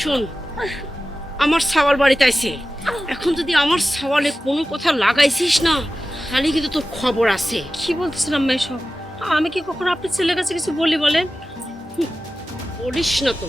শোন আমার সাওয়াল বাড়িতে আইছে। এখন যদি আমার সাওয়ালে কোনো কথা লাগাইছিস না তাহলে কিন্তু তোর খবর আছে। কি বলতেছিলাম মেয়ে সব? আমি কি কখনো আপনার ছেলের কাছে কিছু বলি বলেন? বলিস না তো।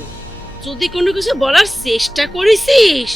যদি কোনো কিছু বলার চেষ্টা করেছিস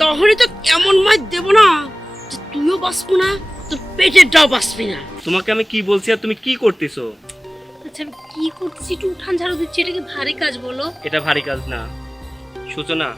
তাহলে তো এমন মাছ দেব না যে তুইও বাঁচবো না তোর পেটের ডাও বাঁচবি না। তোমাকে আমি কি বলছি আর তুমি কি করতেছো? আচ্ছা আমি কি করতেছি? একটু উঠান ঝাড়ু দিচ্ছি, এটা কি ভারী কাজ বলো? এটা ভারী কাজ না। সূচনা,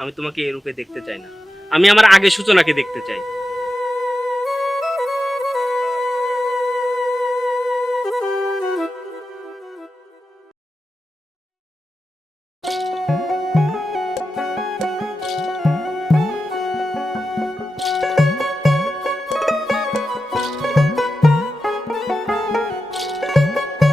আমি তোমাকে এরূপে দেখতে চাই না। আমি আমার আগে সূচনাকে দেখতে চাই।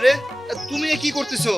আরে তুমি কি করতেছো?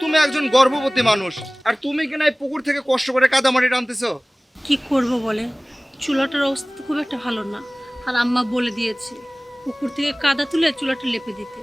তুমি একজন গর্ভবতী মানুষ আর তুমি কিনা এই পুকুর থেকে কষ্ট করে কাদামাটি টানতেছো? কি করব বলে? চুলাটার অবস্থা তো খুব একটা ভালো না। আর আম্মা বলে দিয়েছে পুকুর থেকে কাদা তুলে চুলাটা লেপে দিতে।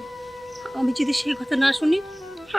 আমি যদি সেই কথা না শুনি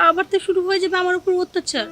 আবার তো শুরু হয়ে যাবে আমার উপর অত্যাচার।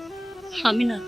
আমি না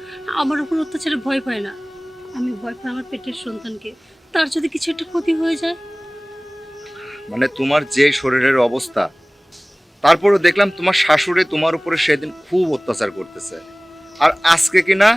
আমার উপর অত্যাচারে ভয় পাই না। আমি ভয় পাই আমার পেটের সন্তানকে। তার যদি কিছু একটা ক্ষতি হয়ে যায়? মানে তোমার যে শরীরের অবস্থা তারপরে দেখলাম তোমার শাশুড়ি তোমার উপরে সেদিন খুব অত্যাচার করতেছে। আর আজকে কিনা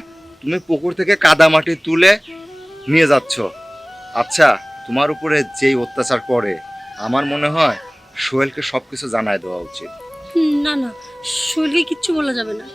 তুমি পুকুর থেকে কাদা মাটি তুলে নিয়ে যাচ্ছ। আচ্ছা তোমার উপরে যেই অত্যাচার করে, আমার মনে হয় সোহেলকে সব কিছু জানায় দেওয়া উচিত। না না শৈলকে কিচ্ছু বলা যাবে না।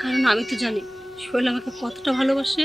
কারণ আমি তো জানি শৈল আমাকে কতটা ভালোবাসে।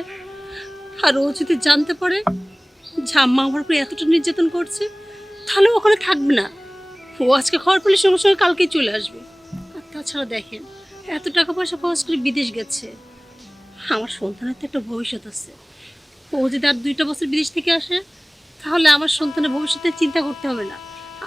আর ও যদি জানতে পারে যে আম্মা আমার উপরে এতটা নির্যাতন করছে, তাহলে ওখানে থাকবে না। ও আজকে খবর পেলে সঙ্গে সঙ্গে কালকেই চলে আসবে। আর তাছাড়া দেখেন, এত টাকা পয়সা খরচ করে বিদেশ গেছে। আমার সন্তানের তো একটা ভবিষ্যৎ আছে। ও যদি আর দুইটা বছর বিদেশ থেকে আসে, তাহলে আমার সন্তানের ভবিষ্যতে চিন্তা করতে হবে না।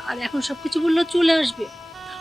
আর এখন সব কিছু বললেও চলে আসবে।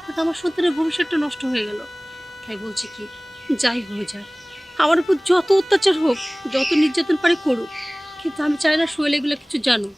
তাহলে আমার সন্তানের ভবিষ্যৎটা নষ্ট হয়ে গেল। তাই বলছি কি, যাই হয়ে যায় আমার উপর যত অত্যাচার হোক, যত নির্যাতন পারে করুক। কিন্তু আমি চাই না সোহেল এগুলো কিছু জানুক।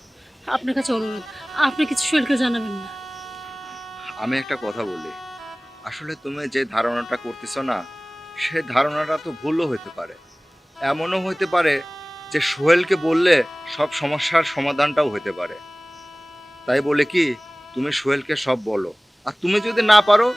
আপনার কাছে অনুরোধ, আপনি কিছু সোহেলকে জানাবেন না। আমি একটা কথা বলি। আসলে তুমি যে ধারণাটা করতেছো না, সে ধারণাটা তো ভুলও হতে পারে। এমনও হতে পারে যে সোহেলকে বললে সব সমস্যার সমাধানটাও হতে পারে। তাই বলে কি, তুমি সোহেলকে সব বলো। আর তুমি যদি না পারো,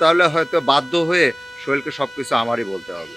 তাহলে হয়তো বাধ্য হয়ে সোহেলকে সব কিছু আমারই বলতে হবে।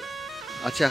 আচ্ছা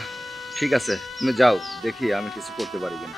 ঠিক আছে, তুমি যাও, দেখি আমি কিছু করতে পারি কিনা।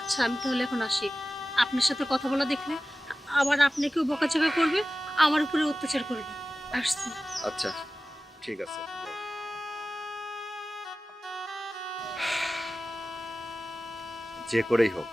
আচ্ছা আমি তাহলে এখন আসি। আপনার সাথে কথা বলা দেখলে আবার আপনাকেও বকাচকা করবে? আমার উপরে অত্যাচার করবে আসছি। আচ্ছা ঠিক আছে। যে করেই হোক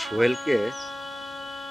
সোহেলকে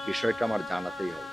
বিষয়টা আমার জানাতেই হবে।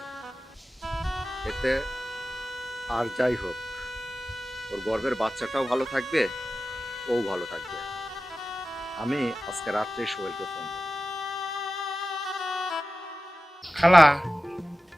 এতে আর যাই হোক ওর গর্বের বাচ্চাটাও ভালো থাকবে ও ভালো থাকবে। আমি আজকে রাত্রে সোহেলকে ফোন খালা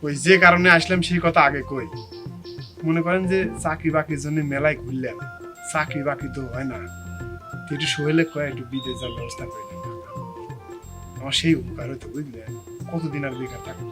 ওই যে কারণে আসলাম সেই কথা আগে কই। মনে করেন যে চাকরি বাকরির জন্য মেলায় ঘুরলেন চাকরি বাকরি তো হয় না। তো একটু সোহেলে কয় একটু বিদেশ যাওয়ার ব্যবস্থা করে আমার সেই উপকার হতো বুঝলেন? কতদিন আর বেকার থাকব?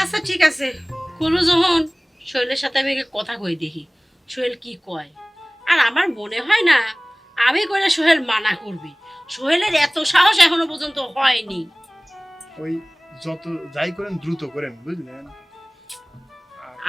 আচ্ছা ঠিক আছে। কোনো যখন শৈলের সাথে আমি কথা কই দেখি সোহেল কি কয়? আর আমার মনে হয় না আমি করে সোহেল মানা করবি। সোহেলের এত সাহস এখনও পর্যন্ত হয়নি। ওই যত যাই করেন দ্রুত করেন বুঝলেন?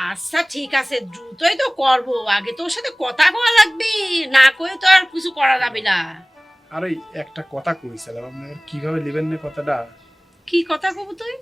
আচ্ছা ঠিক আছে দ্রুতই তো করব। আগে তোর সাথে কথা কওয়া লাগবে না কয়ে তো আর কিছু করা যাবে না। আর একটা কথা কইছিলাম আপনার কীভাবে নেবেন না কথাটা? কি কথা কব তুই?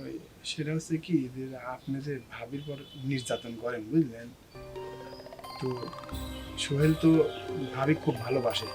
ওই সেটা হচ্ছে কি যে আপনি যে ভাবির পর নির্যাতন করেন বুঝলেন? তো সোহেল তো ভাবি খুব ভালোবাসে।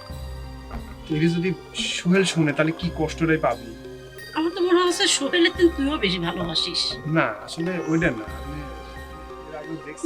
তো এটি যদি সোহেল শুনে তাহলে কি কষ্টটাই পাবি? আমার তো মনে হচ্ছে সোহেলের তুই তুইও বেশি ভালোবাসিস। না আসলে ওইটা না আমি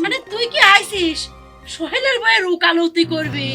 মানে তুই কি আইছিস সোহেলের করবি?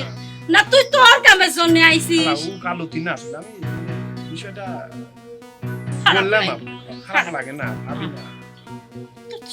না তুই তোর কামের জন্য আইছিস না আসলে আমি বিষয়টা বললাম খারাপ লাগে না ভাবি না।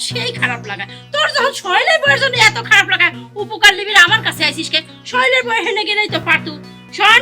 সেই খারাপ লাগা। তোর যখন শৈলের জন্য এত খারাপ লাগা উপকার লিবির আমার কাছে আইসিস কে? শৈলের বয়ে হেনে গেলেই তো পারতু। শোন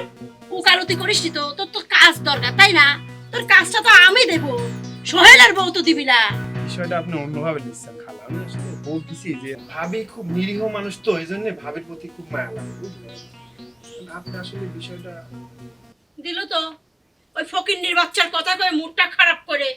উকালতি করিস তো তোর তো কাজ দরকার তাই না? তোর কাজটা তো আমি দেব। সোহেলের বউ তো দিবি না। বিষয়টা আপনি অন্যভাবে নিচ্ছেন খালা। আমি আসলে বলতেছি যে ভাবি খুব নিরীহ মানুষ তো এই জন্য ভাবির প্রতি খুব মায়া লাগে আপনি আসলে বিষয়টা দিল তো। ওই ফকিন্নির বাচ্চার কথা কয়ে মুডটা খারাপ করে।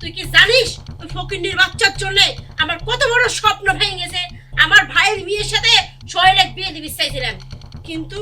তুই কি জানিস ওই ফকিন্নির বাচ্চার জন্য আমার কত বড় স্বপ্ন ভেঙে গেছে আমার ভাইয়ের বিয়ের সাথে সোহেলের বিয়ে দিবি চাইছিলাম। কিন্তু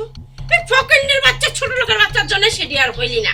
ফকিন্নির বাচ্চা ছোট লোকের বাচ্চার জন্য সেটি আর হইলি না।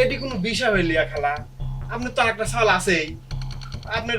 এটি কোনো বিষয় হইলি খেলা। আপনার তো একটা সাল আছেই। আপনার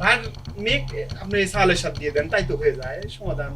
ভাইয়ের মেয়ে, আপনি এই সালের সাথে দিয়ে দেন, তাই তো হয়ে যায়, সমাধান।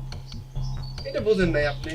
এটা বোঝেন নাই আপনি।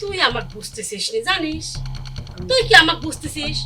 তুই আমাকে বুঝতেছিস নি, জানিস? তুই কি আমাকে বুঝতেছিস?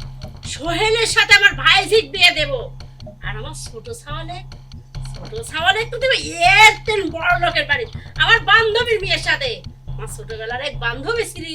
সোহেলের সাথে আমার ভাই ঝিক বিয়ে দেব। আর আমার ছোট ছাওয়ালে ছোট ছাওয়ালে তো দেবে এর তেল বড় লোকের বাড়ি। আমার বান্ধবীর মেয়ের সাথে। আমার ছোটবেলার এক বান্ধবী ছিল,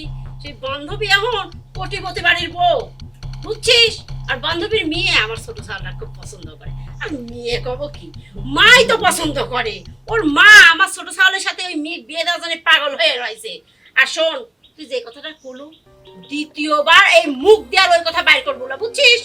সেই বান্ধবী এখন কোটিপতি বাড়ির বউ। বুঝছিস? আর বান্ধবীর মেয়ে আমার ছোট খুব পছন্দ করে। আর মেয়ে কব কি? মাই তো পছন্দ করে। ওর মা আমার ছোট সাথে ওই মেয়ে বিয়ে দেওয়ার জন্য পাগল হয়ে রয়েছে। আর শোন তুই যে কথাটা করলু দ্বিতীয়বার এই মুখ দেওয়ার ওই কথা বাইর করব না বুঝছিস?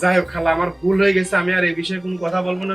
যাই হোক খালা আমার ভুল হয়ে গেছে আমি আর এই বিষয়ে কোনো কথা বলব না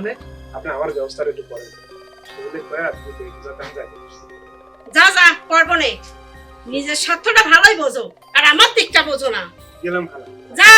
আপনি আমার ব্যবস্থাটা একটু করেন। যা যা করব নে। নিজের স্বার্থটা ভালোই বোঝো আর আমার দিকটা বোঝো না। গেলাম খালা। যা।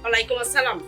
ওয়ালাইকুম আসসালাম।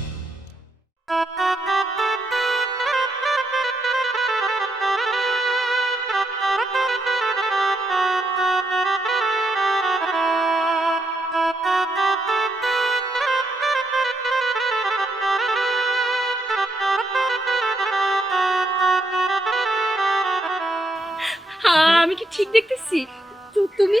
দেখতেছি। তু- তুমি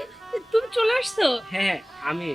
তুমি চলে আসছো? হ্যাঁ আমি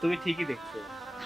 তুমি ঠিকই দেখছ।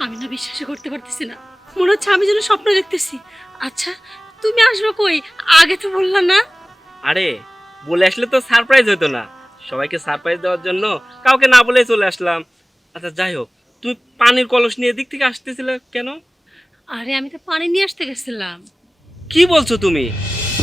আমি না বিশ্বাসই করতে পারতেছি না। মনে হচ্ছে আমি যেন স্বপ্ন দেখতেছি। আচ্ছা তুমি আসবে কই? আগে তো বললা না। আরে বলে আসলে তো সারপ্রাইজ হতো না। সবাইকে সারপ্রাইজ দেওয়ার জন্য কাউকে না বলেই চলে আসলাম। আচ্ছা যাই হোক তুমি পানির কলস নিয়ে দিক থেকে আসতেছিলে কেন? আরে আমি তো পানি নিয়ে আসতে গেছিলাম। কি বলছো তুমি?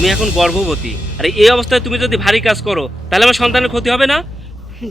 তুমি এখন গর্ভবতী। আর এই অবস্থায় তুমি যদি ভারী কাজ করো তাহলে আমার সন্তানের ক্ষতি হবে না?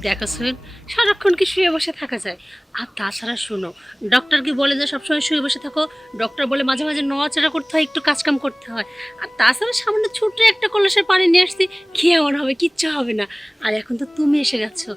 দেখো সোহেল সারাক্ষণ কি শুয়ে বসে থাকা যায়? আর তাছাড়া শোনো ডক্টর কি বলে যে সবসময় শুয়ে বসে থাকো? ডক্টর বলে মাঝে মাঝে নড়াচড়া করতে হয় একটু কাজকাম করতে হয়। আর তাছাড়া সামান্য ছোট্ট একটা কলসের পানি নিয়ে আসছি খেয়ে আমার হবে কিচ্ছু হবে না। আর এখন তো তুমি এসে গেছো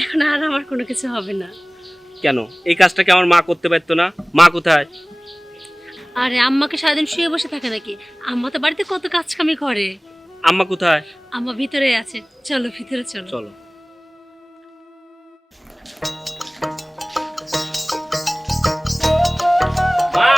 এখন আর আমার কোনো কিছু হবে না। কেন? এই কাজটা কি আমার মা করতে পারতো না? মা কোথায়? আরে আম্মাকে সারাদিন শুয়ে বসে থাকে নাকি? আম্মা তো বাড়িতে কত কাজ কামি করে। আম্মা কোথায়? আম্মা ভিতরে আছে। চলো ভিতরে চলো। চলো। মা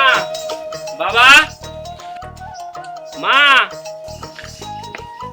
বাবা। মা।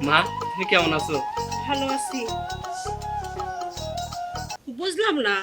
মা তুমি কেমন আছো? ভালো আছি। বুঝলাম না।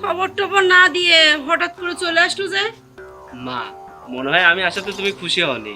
খবর টবর না দিয়ে হঠাৎ করে চলে আসলো যে? মা মনে হয় আমি আসাতে তুমি খুশি হওনি।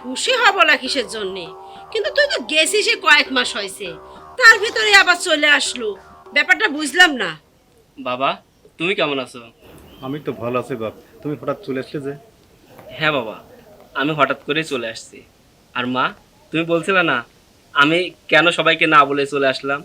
খুশি হব না কিসের জন্য? কিন্তু তুই তো গেছিস কয়েক মাস হয়েছে। তার ভিতরে আবার চলে আসলো। ব্যাপারটা বুঝলাম না। বাবা তুমি কেমন আছো? আমি তো ভালো আছি বাপ। তুমি হঠাৎ চলে আসলে যে? হ্যাঁ বাবা আমি হঠাৎ করেই চলে আসছি। আর মা তুমি বলছিলে না আমি কেন সবাইকে না বলে চলে আসলাম?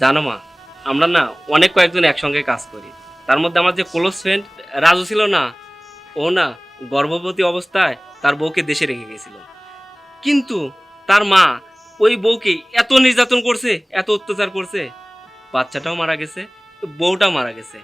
জানো মা আমরা না অনেক কয়েকজন একসঙ্গে কাজ করি। তার মধ্যে আমার যে ক্লোজ ফ্রেন্ড রাজু ছিল না ও না গর্ভবতী অবস্থায় তার বউকে দেশে রেখে গেছিল। কিন্তু তার মা ওই বউকে এত নির্যাতন করছে, এত অত্যাচার করছে, বাচ্চাটাও মারা গেছে, বউটাও মারা গেছে।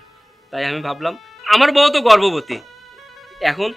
তাই আমি ভাবলাম, আমার বউ তো গর্ভবতী। এখন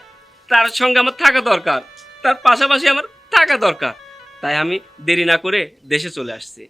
তার সঙ্গে আমার থাকা দরকার, তার পাশাপাশি আমার থাকা দরকার। তাই আমি দেরি না করে দেশে চলে আসছি।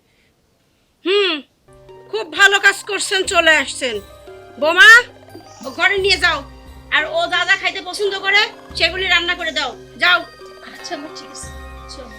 হুম, খুব ভালো কাজ করছেন, চলে আসছেন। বোমা, ঘরে নিয়ে যাও। আর ও যা যা খাইতে পছন্দ করে সেগুলি রান্না করে দাও। যাও। আচ্ছা আমার ঠিক আছে। চলো।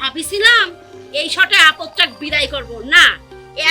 ভাবিছিলাম এই শটে আপদটা বিদায় করব। না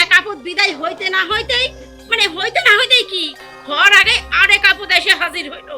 এক আপদ বিদায় হইতে না হইতেই মানে হইতে না হইতেই কি? ঘর আগে আরেক আপদ এসে হাজির হইল।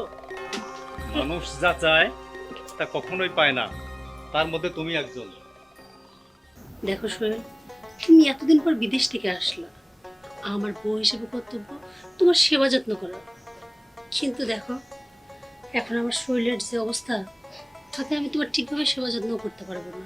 মানুষ যা চায় তা কখনোই পায় না। তার মধ্যে তুমি একজন। দেখো সোহেল তুমি এতদিন পর বিদেশ থেকে আসলা। আমার বউ হিসেবে কর্তব্য তোমার সেবা যত্ন করা। কিন্তু দেখো এখন আমার শরীরের যে অবস্থা তাতে আমি তোমার ঠিকভাবে সেবা যত্ন করতে পারব না।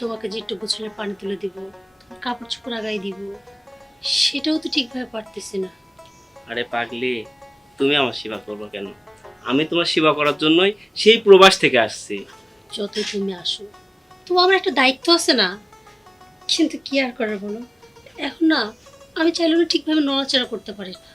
তোমাকে যে একটু গোছলে পানি তুলে দিব তোমার কাপড় চোপড় আগাই দিব সেটাও তো ঠিকভাবে পারতেছি না। আরে পাগলি তুমি আমার সেবা করব কেন? আমি তোমার সেবা করার জন্যই সেই প্রবাস থেকে আসছি। যতই তুমি আসো তো আমার একটা দায়িত্ব আছে না? কিন্তু কি আর করার বলো? এখন না আমি চাইলেও না ঠিকভাবে নড়াচড়া করতে পারি। না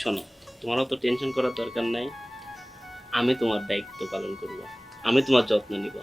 শোনো তোমারও তো টেনশন করার দরকার নাই। আমি তোমার দায়িত্ব পালন করব আমি তোমার যত্ন নিব।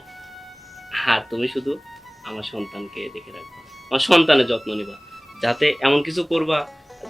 আর তুমি শুধু আমার সন্তানকে দেখে রাখব আমার সন্তানের যত্ন নিবা যাতে এমন কিছু করবা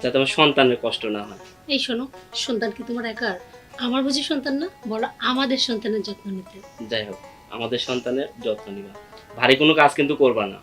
যাতে আমার সন্তানের কষ্ট না হয়। এই শোনো সন্তান কি তোমার একার? আমার বুঝি সন্তান না বলো আমাদের সন্তানের যত্ন নিতে। যাই হোক আমাদের সন্তানের যত্ন নিবা। ভারী কোনো কাজ কিন্তু করবা না।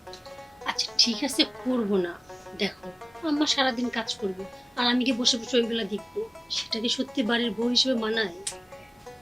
আচ্ছা ঠিক আছে করব না। দেখো আম্মা সারাদিন কাজ করবে আর আমি কি বসে বসে ওইগুলা দেখব। সেটা কি সত্যি বাড়ির বউ হিসেবে মানায়।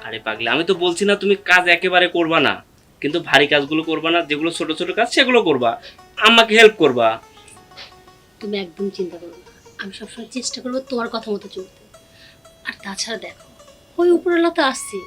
আরে পাগলে আমি তো বলছি না তুমি কাজ একেবারে করবা না কিন্তু ভারী কাজগুলো করবা না যেগুলো ছোট ছোট কাজ সেগুলো করবা। আমাকে হেল্প করবা। তুমি একদম চিন্তা করো না আমি সবসময় চেষ্টা করব তোমার কথা মতো চলতে। আর তাছাড়া দেখো ওই উপরওয়ালা তো আসছে।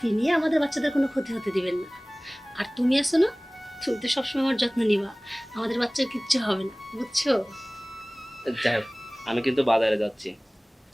তিনি আমাদের বাচ্চাদের কোনো ক্ষতি হতে দিবেন না। আর তুমি আসো না তুমি তো সবসময় আমার যত্ন নিবা। আমাদের বাচ্চার কিচ্ছু হবে না বুঝছ? যাই হোক আমি কিন্তু বাজারে যাচ্ছি।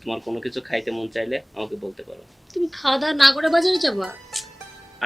তোমার কোনো কিছু খাইতে মন চাইলে আমাকে বলতে পারো। তুমি খাওয়া দাওয়া না করে বাজারে যাবা?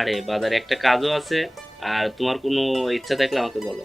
আরে বাজারে একটা কাজও আছে আর তোমার কোনো ইচ্ছা থাকলে আমাকে বলো।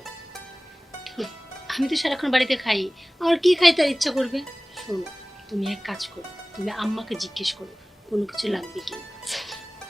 আমি তো সারাক্ষণ বাড়িতে খাই। আমার কি খাইতে ইচ্ছা করবে? শোনো তুমি এক কাজ করো তুমি আম্মাকে জিজ্ঞেস করো কোনো কিছু লাগবে কি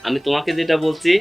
আমি তোমাকে যেটা বলছি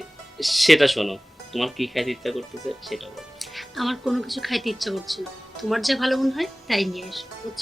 সেটা শোনো। তোমার কি খাইতে ইচ্ছা করতেছে সেটা বলো। আমার কোনো কিছু খাইতে ইচ্ছা করছে না। তোমার যা ভালো মনে হয় তাই নিয়ে এসো বুঝছ?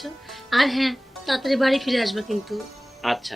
আর হ্যাঁ তাড়াতাড়ি বাড়ি ফিরে আসবে কিন্তু। আচ্ছা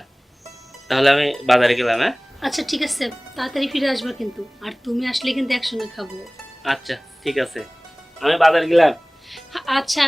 তাহলে আমি বাজারে গেলাম হ্যাঁ? আচ্ছা ঠিক আছে তাড়াতাড়ি ফিরে আসবে কিন্তু। আর তুমি আসলে কিন্তু একসঙ্গে খাব। আচ্ছা ঠিক আছে আমি বাজারে গেলাম। আচ্ছা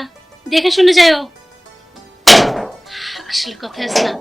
দেখে শুনে যাও আসলে কথা আছে না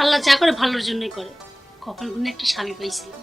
আল্লাহ যা করে ভালোর জন্যই করে। কপাল গুনে একটা স্বামী পাইছিলাম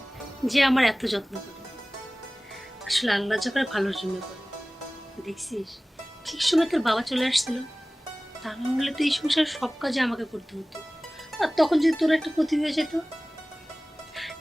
যে আমার এত যত্ন করে। আসলে আল্লাহ যা করে ভালোর জন্য করে। দেখছিস? ঠিক সময় তোর বাবা চলে আসছিল। তার বললে তো এই সংসার সব কাজে আমাকে করতে হতো। আর তখন যদি তোর একটা ক্ষতি হয়ে যেত?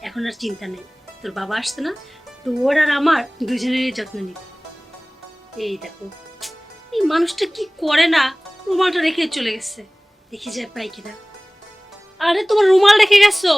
এখন আর চিন্তা নেই। তোর বাবা আসছে না, তোর আর আমার দুজনেরই যত্ন নিবে। এই দেখো, এই মানুষটা কি করে না রুমালটা রেখে চলে গেছে? দেখি যায় পাই কিনা। আরে, তোমার রুমাল রেখে গেছো?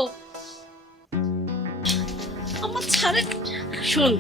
আমার ছাড়ে শোন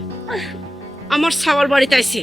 আমার সাওয়াল বাড়িতে আইছে।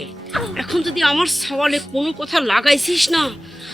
এখন যদি আমার সাওয়ালে কোনো কথা লাগাইছিস না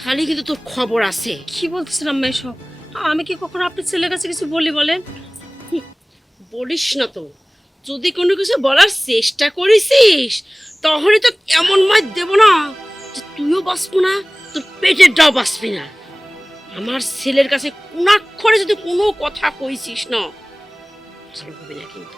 তাহলে কিন্তু তোর খবর আছে। কি বলছিলাম এসব? আমি কি কখনো আপনার ছেলের কাছে কিছু বলি বলেন? বলিস না তো। যদি কোনো কিছু বলার চেষ্টা করেছিস তাহলে তো এমন মাছ দেব না যে তুইও বাঁচবো না তোর পেটের ডাও বাঁচবি না। আমার ছেলের কাছে কোনাক্ষরে যদি কোনো কথা কইছিস না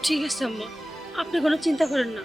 ঠিক আছে আম্মা। আপনি কোনো চিন্তা করেন না।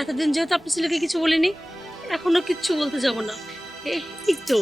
এতদিন যেহেতু আপনার ছেলেকে কিছু বলিনি, এখনও কিচ্ছু বলতে যাব না। এই তো,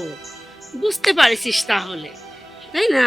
বুঝতে পারিস তাহলে, তাই না?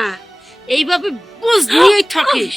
এইভাবে বুঝ নিয়েই থাকিস।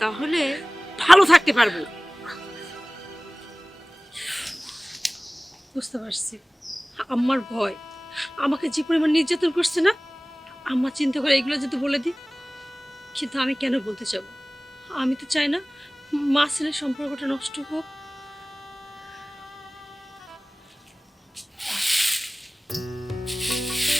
তাহলে ভালো থাকতে পারব। বুঝতে পারছি। আম্মার ভয়। আমাকে যে পরিমাণ নির্যাতন করছে না, আম্মা চিন্তা করে এগুলো যদি বলে দিই, কিন্তু আমি কেন বলতে যাব? আমি তো চাই না মা ছেলের সম্পর্কটা নষ্ট হোক।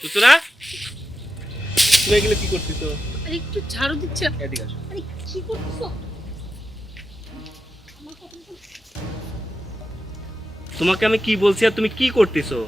সুতরা তুমি এগুলো কি করছিস আরে একটু ঝাড়ু দিচ্ছে এদিকে আসো। আরে কি করছ? তোমাকে আমি কি বলছি আর তুমি কি করতেছো?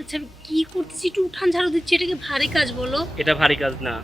আচ্ছা আমি কি করতেছি? একটু উঠান ঝাড়ু দিচ্ছি এটা কি ভারী কাজ বলো। এটা ভারী কাজ না।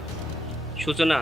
সূচনা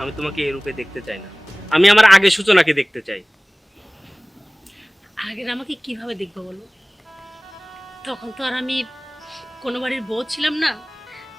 আমি তোমাকে এই রূপে দেখতে চাই না। আমি আমার আগে সূচনাকে দেখতে চাই। আগের আমাকে কীভাবে দেখব বলো? তখন তো আর আমি কোনো বাড়ির বউ ছিলাম না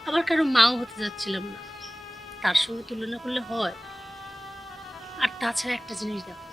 আবার কারও মাও হতে যাচ্ছিলাম না। তার সঙ্গে তুলনা করলে হয়। আর তাছাড়া একটা জিনিস দেখো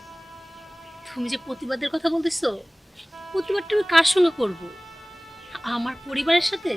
তুমি যে প্রতিবাদের কথা বলতেছো প্রতিবাদটা আমি কার সঙ্গে করব? আমার পরিবারের সাথে?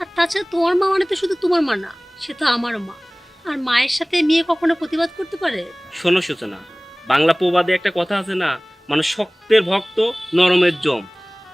আর তাছাড়া তোমার মা মানে তো শুধু তোমার মা না, সে তো আমার মা। আর মায়ের সাথে মেয়ে কখনো প্রতিবাদ করতে পারে? শোনো সূচনা, বাংলা প্রবাদে একটা কথা আছে না মানে শক্তের ভক্ত, নরমের জম।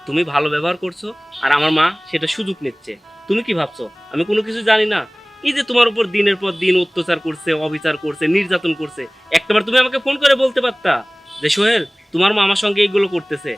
তুমি ভালো ব্যবহার করছ, আর আমার মা সেটা সুযোগ নিচ্ছে। তুমি কি ভাবছ? আমি কোনো কিছু জানি না। এই যে তোমার উপর দিনের পর দিন অত্যাচার করছে, অবিচার করছে, নির্যাতন করছে, একটাবার তুমি আমাকে ফোন করে বলতে পারতা যে সোহেল, তোমার মা আমার সঙ্গে এইগুলো করতেছে।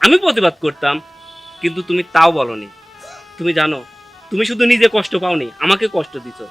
আমি প্রতিবাদ করতাম কিন্তু তুমি তাও বলনি। তুমি জানো তুমি শুধু নিজে কষ্ট পাওনি আমাকে কষ্ট দিছো।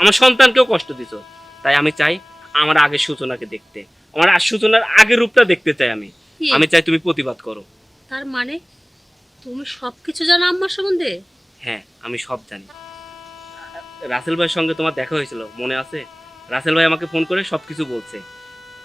আমার সন্তানকেও কষ্ট দিছো। তাই আমি চাই আমার আগের সূচনাকে দেখতে। আমার আর সূচনার আগের রূপটা দেখতে চাই আমি। আমি চাই তুমি প্রতিবাদ করো। তার মানে তুমি সব কিছু জানো আম্মার সম্বন্ধে? হ্যাঁ আমি সব জানি। রাসেল ভাইয়ের সঙ্গে তোমার দেখা হয়েছিল মনে আছে? রাসেল ভাই আমাকে ফোন করে সবকিছু বলছে।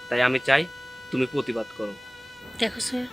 তাই আমি চাই তুমি প্রতিবাদ করো। দেখো স্যার।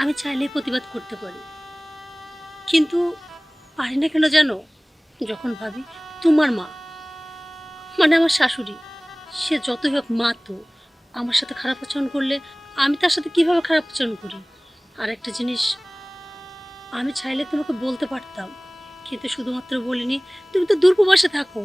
আমি চাইলেই প্রতিবাদ করতে পারি। কিন্তু পারি না কেন জানো? যখন ভাবি তোমার মা মানে আমার শাশুড়ি, সে যতই হোক মা তো, আমার সাথে খারাপ আচরণ করলে আমি তার সাথে কীভাবে খারাপ আচরণ করি? আর একটা জিনিস, আমি চাইলে তোমাকে বলতে পারতাম, কিন্তু শুধুমাত্র বলিনি, তুমি তো দূরপ্রবাসে থাকো।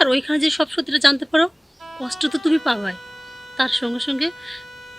আর ওইখানে যে সব সত্যিটা জানতে পারো, কষ্ট তো তুমি পাবাই। তার সঙ্গে সঙ্গে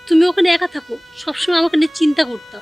তুমি ওখানে একা থাকো সবসময় আমাকে নিয়ে চিন্তা করতাম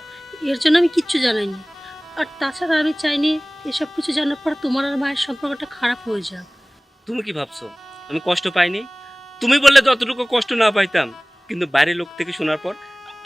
এর জন্য আমি কিচ্ছু জানাইনি। আর তাছাড়া আমি চাইনি এসব কিছু জানার পর তোমার আর মায়ের সম্পর্কটা খারাপ হয়ে যাক। তুমি কি ভাবছ? আমি কষ্ট পাইনি? তুমি বললে যতটুকু কষ্ট না পাইতাম কিন্তু বাইরের লোক থেকে শোনার পর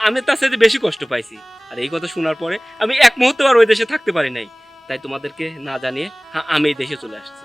আমি তার সাথে বেশি কষ্ট পাইছি। আর এই কথা শোনার পরে আমি এক মুহূর্ত আর ওই দেশে থাকতে পারি নাই। তাই তোমাদেরকে না জানিয়ে হ্যাঁ আমি এই দেশে চলে আসছি।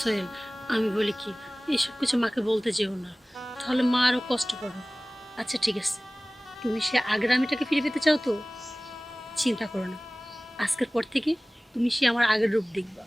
সোহেল আমি বলি কি এইসব কিছু মাকে বলতে যেও না। তাহলে মা আরও কষ্ট পাবে। আচ্ছা ঠিক আছে। তুমি সে আগের আমিটাকে ফিরে পেতে চাও তো? চিন্তা করো না। আজকের পর থেকে তুমি সে আমার আগের রূপ দেখবা।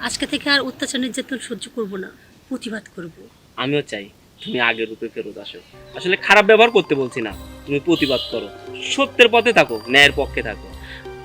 আজকে থেকে আর অত্যাচার নির্যাতন সহ্য করব না প্রতিবাদ করব। আমিও চাই তুমি আগের রূপে ফেরত আসো। আসলে খারাপ ব্যবহার করতে বলছি না তুমি প্রতিবাদ করো। সত্যের পথে থাকো ন্যায়ের পক্ষে থাকো।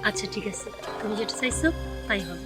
আচ্ছা ঠিক আছে। তুমি যেটা চাইছো তাই হবে।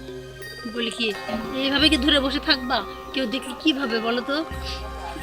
বলি কি এইভাবে কি দূরে বসে থাকবা? কেউ দেখলে কি ভাবে বলো তো?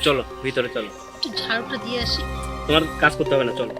চলো ভিতরে চলো। একটু ঝাড়ুটা দিয়ে আসি। তোমার কাজ করতে হবে না চলো।